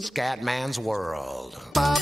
Scatman's World. I'm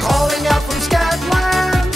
calling out from Scatland.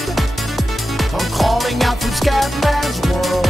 I'm calling out from Scatman's world.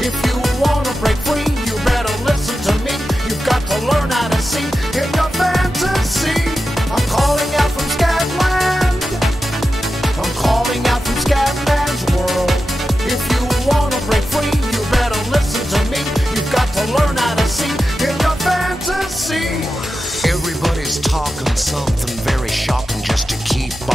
If you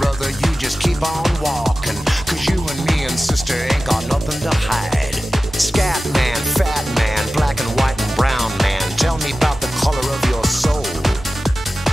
brother, you just keep on walking. Cause you and me and sister ain't got nothing to hide. Scat man, fat man, black and white and brown man, tell me about the color of your soul.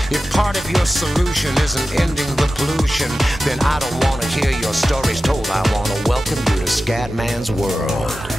If part of your solution isn't ending the pollution, then I don't want to hear your stories told. I want to welcome you to Scatman's world.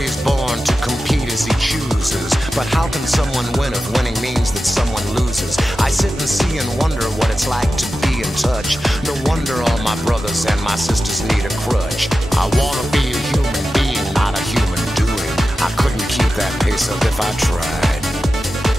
Everybody's born to compete as he chooses. But how can someone win if winning means that someone loses? I sit and see and wonder what it's like to be in touch. No wonder all my brothers and my sisters need a crutch. I wanna be a human being, not a human doing. I couldn't keep that pace up if I tried.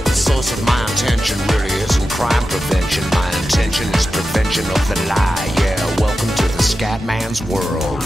The source of my intention really isn't crime prevention. My intention is prevention of the lie. Yeah, welcome to the Scatman's world.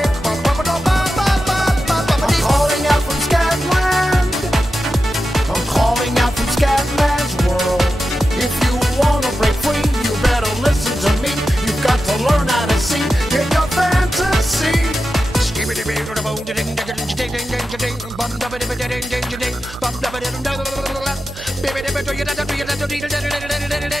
ding, bum dubba dibba ding ding ding, bum dubba dibba dubba, baby dibba do you da da do you da do dee da da da da da da.